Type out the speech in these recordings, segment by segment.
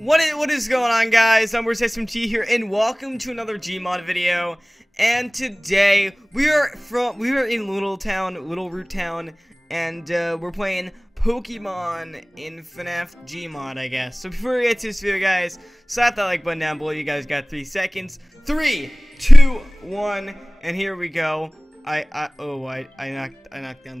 What is, what is going on guys? I'm SMT here and welcome to another Gmod video. And today we are from we are in Little Town, Littleroot Town, and uh, we're playing Pokemon in FNAF Gmod, I guess. So before we get to this video, guys, slap that like button down below. You guys got three seconds. Three, two, one, and here we go. I, I, oh, I, I knocked, I knocked down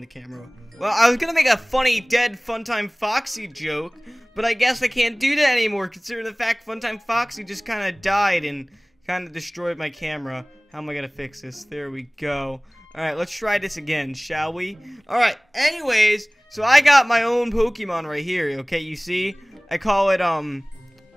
the camera. Well, I was gonna make a funny dead Funtime Foxy joke, but I guess I can't do that anymore, considering the fact Funtime Foxy just kind of died and kind of destroyed my camera. How am I gonna fix this? There we go. Alright, let's try this again, shall we? Alright, anyways, so I got my own Pokemon right here, okay, you see? I call it, um,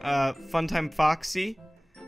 uh, Funtime Foxy,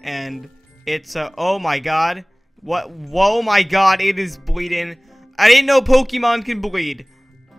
and it's, uh, oh my god. What? Whoa, my god, it is bleeding. I didn't know Pokemon can bleed.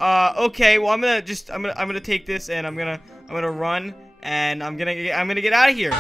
Uh, okay, well, I'm gonna just, I'm gonna, I'm gonna take this, and I'm gonna, I'm gonna run, and I'm gonna, I'm gonna get out of here.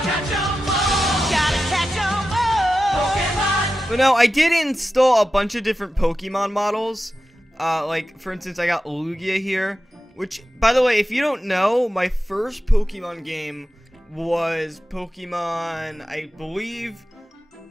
But no, I did install a bunch of different Pokemon models. Uh, like, for instance, I got Lugia here. Which, by the way, if you don't know, my first Pokemon game was Pokemon, I believe,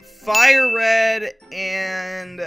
Fire Red and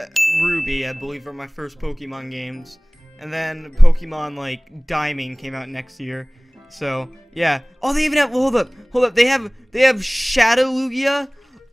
Ruby, I believe, are my first Pokemon games. And then Pokemon, like, Diamond came out next year. So, yeah. Oh, they even have, hold up, hold up, they have, they have Shadow Lugia?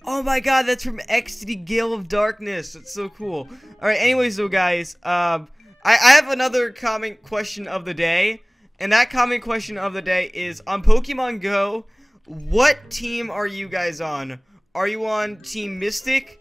Oh my god, that's from XD Gale of Darkness. That's so cool. Alright, anyways though, guys, um, I, I have another comment question of the day. And that comment question of the day is, on Pokemon Go, what team are you guys on? Are you on Team Mystic?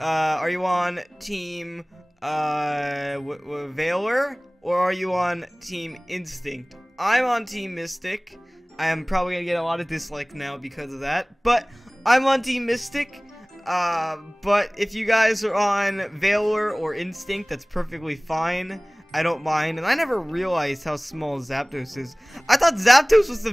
Uh, are you on Team, uh, Valor? Or are you on Team Instinct? I'm on Team Mystic. I am probably gonna get a lot of dislikes now because of that. But I'm on Team Mystic. Uh, but if you guys are on Valor or Instinct, that's perfectly fine. I don't mind. And I never realized how small Zapdos is. I thought Zapdos was the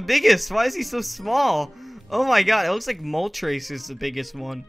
biggest. Why is he so small? Oh my god, it looks like Moltres is the biggest one.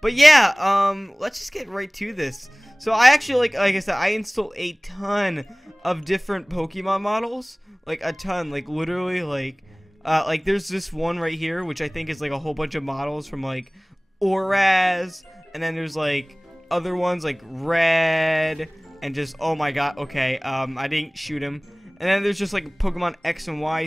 But yeah, um, let's just get right to this. So I actually, like, like I said, I installed a ton of different Pokemon models. Like, a ton. Like, literally, like, uh, like, there's this one right here, which I think is, like, a whole bunch of models from, like, ORAS. And then there's, like, other ones, like, Red. And just, oh my god, okay, um, I didn't shoot him. And then there's just, like, Pokemon X and Y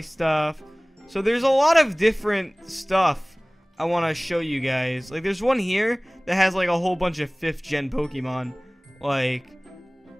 stuff. So there's a lot of different stuff I want to show you guys. Like, there's one here that has, like, a whole bunch of 5th gen Pokemon. Like,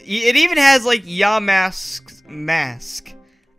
it even has, like, Yamask's mask.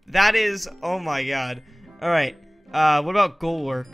That is, oh my god. Alright, uh, what about Golurk?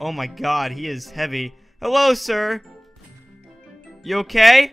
Oh my god, he is heavy. Hello, sir. You okay?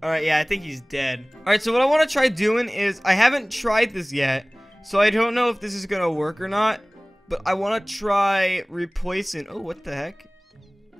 Alright, yeah, I think he's dead. Alright, so what I want to try doing is, I haven't tried this yet, so I don't know if this is going to work or not, but I want to try replacing, oh, what the heck?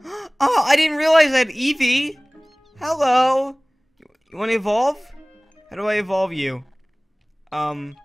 Oh, I didn't realize I had Eevee. Hello. You want to evolve? How do I evolve you? Um,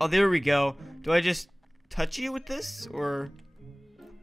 oh, there we go. Do I just touch you with this, or?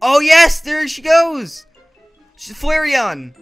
Oh, yes, there she goes. She's Flareon.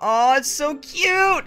Oh, it's so cute.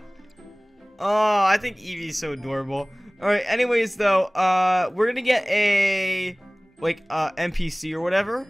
Oh, I think Eevee's so adorable. All right, anyways, though, uh, we're gonna get a, like, uh, NPC or whatever.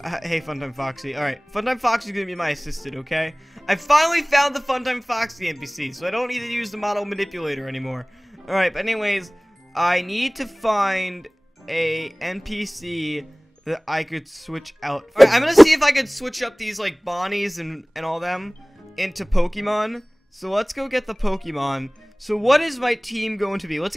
Uh, hey, Funtime Foxy. All right, Funtime Foxy is gonna be my assistant, okay? I finally found the Funtime Foxy NPC, so I don't need to use the model manipulator anymore. All right, but anyways, I need to find a NPC that I could switch out. All right, I'm gonna see if I could switch up these like Bonnies and and all them into Pokemon. So let's go get the Pokemon. So what is my team going to be? Let's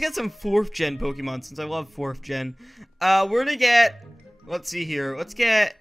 get some 4th gen Pokemon since I love 4th gen. Uh, we're gonna get, let's see here. Let's get,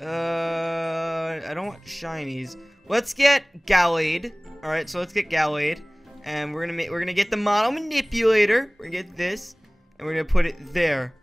uh, I don't want shinies. Let's get Gallade. All right, so let's get Gallade. And we're gonna make, we're gonna get the model manipulator. We're gonna get this, and we're gonna put it there.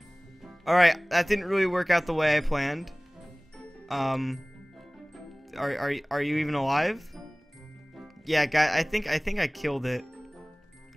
All right, that didn't really work out the way I planned. Um, are are are you even alive? Yeah, guy, I think I think I killed it.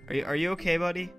Are you are you okay, buddy?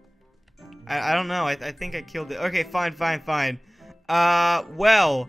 I I don't know. I I think I killed it. Okay, fine, fine, fine. Uh, well,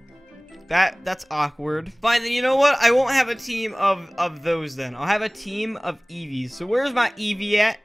that that's awkward. Fine, then you know what? I won't have a team of of those then. I'll have a team of Eevees. So where's my Eevee at?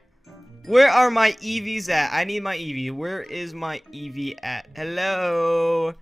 Where are my Eevees at? I need my Eevee. Where is my Eevee at? Hello,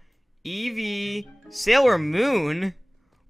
Eevee, Sailor Moon.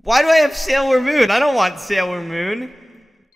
Why do I have Sailor Moon? I don't want Sailor Moon.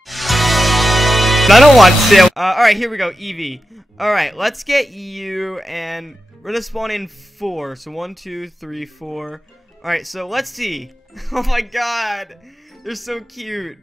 I don't want Sailor. Uh, all right, here we go. Eevee. All right, let's get you, and we're gonna spawn in four. So one, two, three, four. All right, so let's see. oh my God, they're so cute.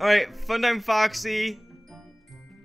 All right, Funtime Foxy.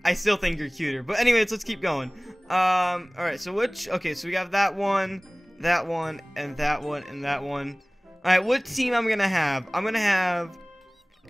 I still think you're cuter, but anyways, let's keep going. Um, all right, so which? Okay, so we have that one, that one, and that one, and that one. All right, what team I'm gonna have? I'm gonna have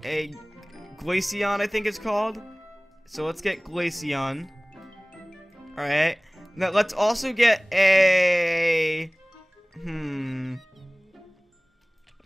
a Glaceon, I think it's called. So let's get Glaceon. Alright. Now let's also get a... Hmm.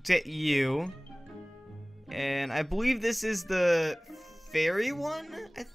Let's get you. And I believe this is the fairy one? I, th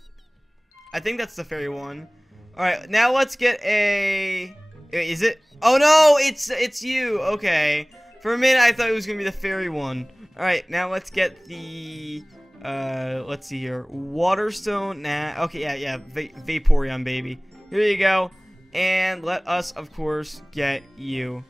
I think that's the fairy one. Alright, now let's get a... Is it? Oh no, it's it's you. Okay. For a minute, I thought it was going to be the fairy one. Alright, now let's get the... Uh, let's see here. Waterstone. Nah. Okay, yeah, yeah. Va Vaporeon, baby. Here you go. And let us, of course, get you.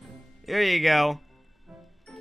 Here you go.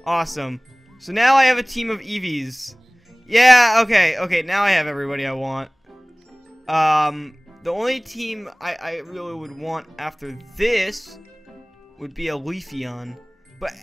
Awesome. So now I have a team of Eevees. Yeah, okay, okay. Now I have everybody I want. Um, the only team I, I really would want after this would be a Leafeon. But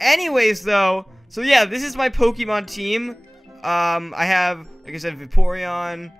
anyways, though, so yeah, this is my Pokemon team. Um, I have, like I said, Vaporeon.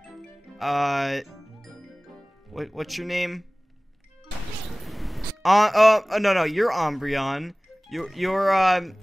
Uh, what, what's your name? Uh, uh, oh, no, no, you're Umbreon. You're, you're, um,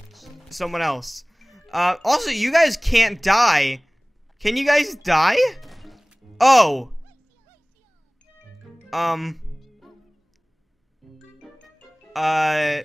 someone else. Uh, also, you guys can't die. Can you guys die? Oh. Um. Uh.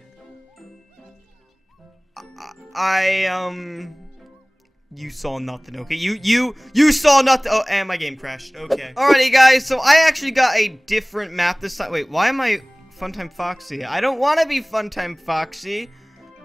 I, I um. You saw nothing, okay? You, you, you saw nothing. Oh, and my game crashed. Okay. Alrighty, guys. So I actually got a different map this time. Wait, why am I Funtime Foxy? I don't want to be Funtime Foxy.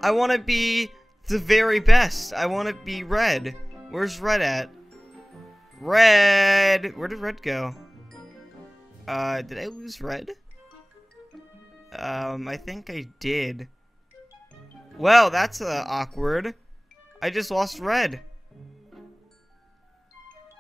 I want to be the very best. I want to be Red. Where's Red at? Red. Where did Red go? Uh, did I lose Red? Um, I think I did. Well, that's uh, awkward. I just lost Red.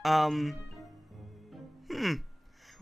Um. Hmm.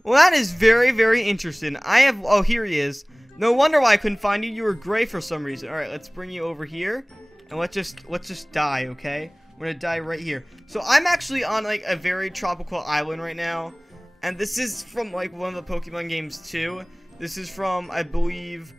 Well, that is very, very interesting. I have... Oh, here he is. No wonder why I couldn't find you. You were gray for some reason. All right, let's bring you over here. And let's just... Let's just die, okay? We're gonna die right here. So, I'm actually on, like, a very tropical island right now. And this is from, like, one of the Pokemon games, too. This is from, I believe...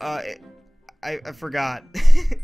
Uh... I, I forgot.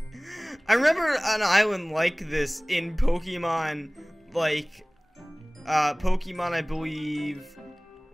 I remember an island like this in Pokemon, like, uh, Pokemon, I believe,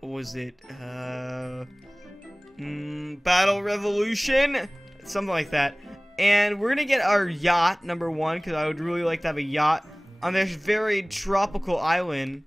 was it, uh, mm, Battle Revolution? Something like that. And we're gonna get our yacht, number one, because I would really like to have a yacht on this very tropical island.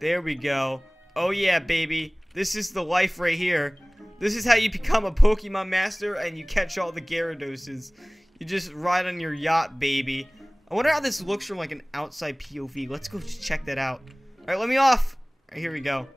There we go. Oh yeah, baby. This is the life right here. This is how you become a Pokemon Master and you catch all the Gyaradoses. You just ride on your yacht, baby. I wonder how this looks from like an outside POV. Let's go check that out. All right, let me off. Here we go.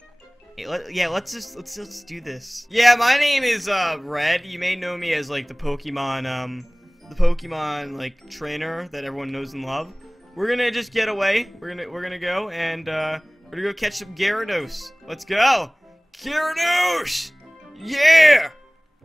Hey, let, yeah, let's just let's let's do this. Yeah, my name is uh Red. You may know me as like the Pokemon um the Pokemon like trainer that everyone knows and love. We're gonna just get away. We're gonna we're gonna go and uh we're gonna go catch some Gyarados. Let's go, Gyarados! Yeah!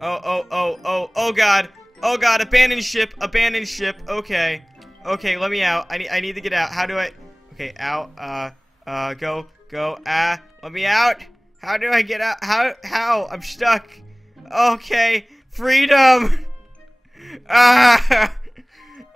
Oh oh oh oh oh God! Oh God! Abandoned ship! Abandoned ship! Okay, okay. Let me out. I need I need to get out. How do I? Okay, out. Uh. Uh, go, go, ah, let me out. How do I get out? How, how? I'm stuck. Okay, freedom. ah.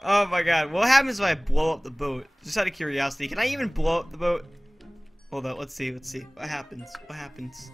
Oh my god, what happens if I blow up the boat? Just out of curiosity, can I even blow up the boat? Hold on, let's see, let's see. What happens? What happens?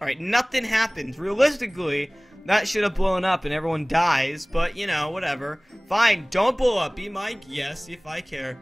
Alright, nothing happens. Realistically, that should have blown up and everyone dies, but, you know, whatever. Fine, don't blow up. Be my guest if I care.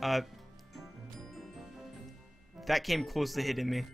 Uh, that came close to hitting me.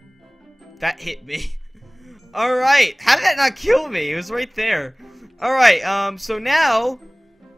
That hit me. Alright. How did that not kill me? It was right there. Alright, um, so now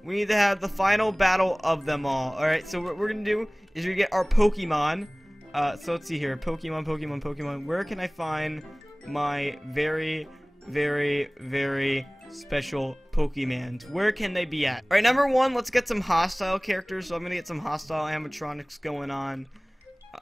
we need to have the final battle of them all. Alright, so what we're gonna do is we get our Pokemon. Uh, so let's see here. Pokemon, Pokemon, Pokemon. Where can I find my very, very, very special Pokemons. Where can they be at? All right, number one, let's get some hostile characters. So I'm gonna get some hostile animatronics going on.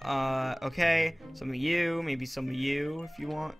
Uh, okay, some of you, maybe some of you if you want.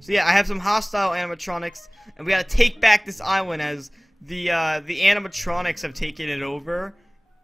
So yeah, I have some hostile animatronics, and we gotta take back this island as the uh, the animatronics have taken it over,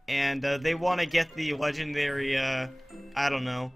and uh, they want to get the legendary, uh, I don't know,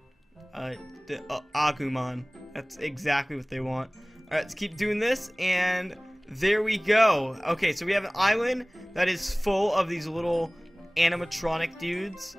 uh, the uh, Agumon. That's exactly what they want. All right, let's keep doing this, and there we go. Okay, so we have an island that is full of these little animatronic dudes.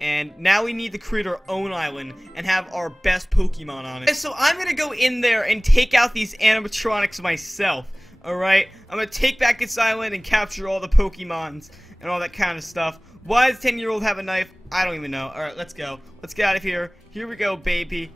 And now we need to create our own island and have our best Pokemon on it. So I'm gonna go in there and take out these animatronics myself. Alright? I'm gonna take back this island and capture all the Pokemons and all that kind of stuff. Why does 10 year old have a knife? I don't even know. Alright, let's go. Let's get out of here. Here we go, baby.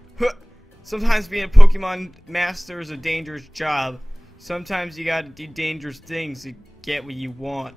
Sometimes being a Pokemon master is a dangerous job. Sometimes you gotta do dangerous things to get what you want.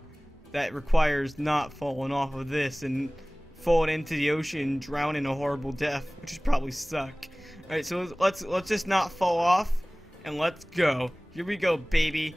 That requires not falling off of this and falling into the ocean, drowning a horrible death, which is probably suck. Alright, so let's let's just not fall off and let's go. Here we go, baby.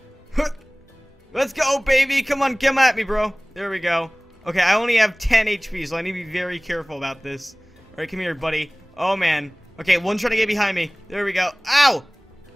Let's go, baby. Come on, come at me, bro. There we go. Okay, I only have 10 HP, so I need to be very careful about this. Alright, come here, buddy. Oh, man. Okay, one trying to get behind me. There we go. Ow!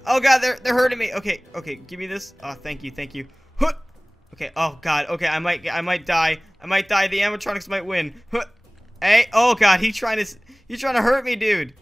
Oh, God, they're, they're hurting me. Okay, okay, give me this. Oh, thank you, thank you. Okay, oh, God. Okay, I might I might die. I might die. The animatronics might win. Hey, oh, God, he's trying to... He's trying to hurt me, dude.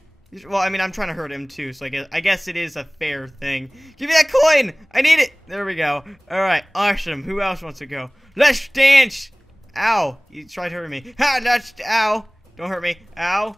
Well, I mean, I'm trying to hurt him too, so I guess I guess it is a fair thing. Give me that coin! I need it! There we go. Alright, awesome. Who else wants to go? Let's dance! Ow! You tried hurting me. Ha! Let's... Ow! Don't hurt me. Ow!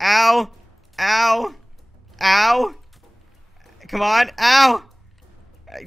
Ow! Ow! Ow! Come on! Ow!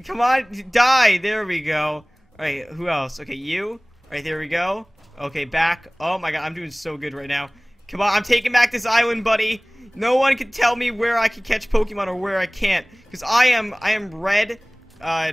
Come on! Die! There we go. Alright, who else? Okay, you? Alright, there we go. Okay, back. Oh my god, I'm doing so good right now. Come on, I'm taking back this island, buddy. No one can tell me where I can catch Pokemon or where I can't. Because I am, I am red. Uh,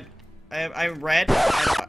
I am, I am red. I,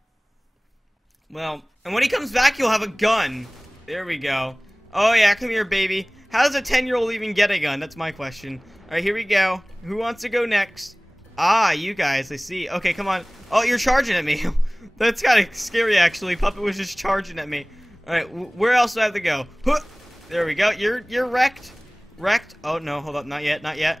Well, and when he comes back, he'll have a gun. There we go. Oh, yeah, come here, baby. How does a 10-year-old even get a gun? That's my question. All right, here we go. Who wants to go next? Ah, you guys, I see. Okay, come on. Oh, you're charging at me. That's kind of scary, actually. Puppet was just charging at me. All right, where else do I have to go? Huh. There we go. You're you're wrecked. Wrecked. Oh, no, hold up. Not yet, not yet.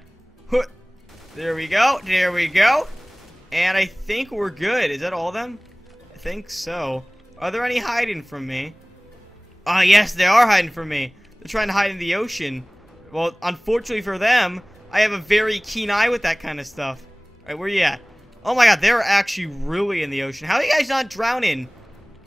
Huh. There we go. There we go. And I think we're good. Is that all of them? I think so. Are there any hiding from me? Ah, oh, yes, they are hiding from me. They're trying to hide in the ocean. Well, unfortunately for them, I have a very keen eye with that kind of stuff. Alright, where are you at? Oh my god, they're actually really in the ocean. How are you guys not drowning?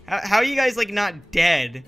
How, how are you guys, like, not dead?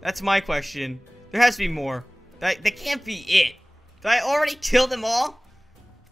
That's my question. There has to be more. That, that can't be it. Did I already kill them all?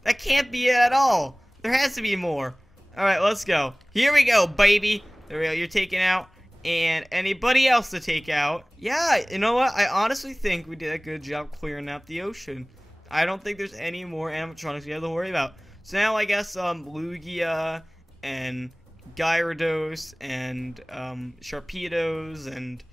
That can't be it at all. There has to be more. Alright, let's go. Here we go, baby. There we go. You're taking out. And anybody else to take out. Yeah, you know what? I honestly think we did a good job clearing out the ocean. I don't think there's any more animatronics we have to worry about. So now I guess um, Lugia and Gyarados and um, Sharpedos and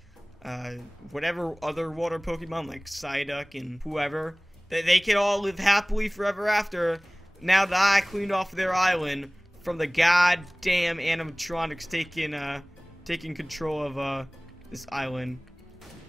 uh, whatever other water Pokemon like Psyduck and whoever, they, they can all live happily forever after now that I cleaned off their island from the goddamn animatronics taking uh taking control of uh this island.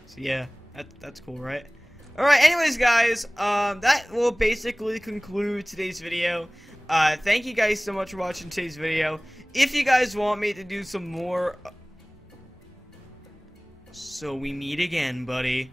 So yeah, that, that's cool, right? Alright, anyways guys, um, that will basically conclude today's video. Uh, thank you guys so much for watching today's video. If you guys want me to do some more... So we meet again, buddy.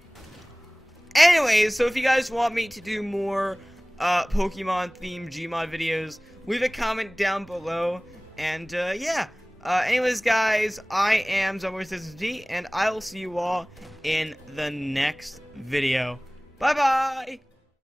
Anyways, so if you guys want me to do more uh, Pokemon-themed Gmod videos, leave a comment down below. And, uh, yeah. Uh, anyways, guys, I am ZomboSSD, and I will see you all in the next video. Bye-bye!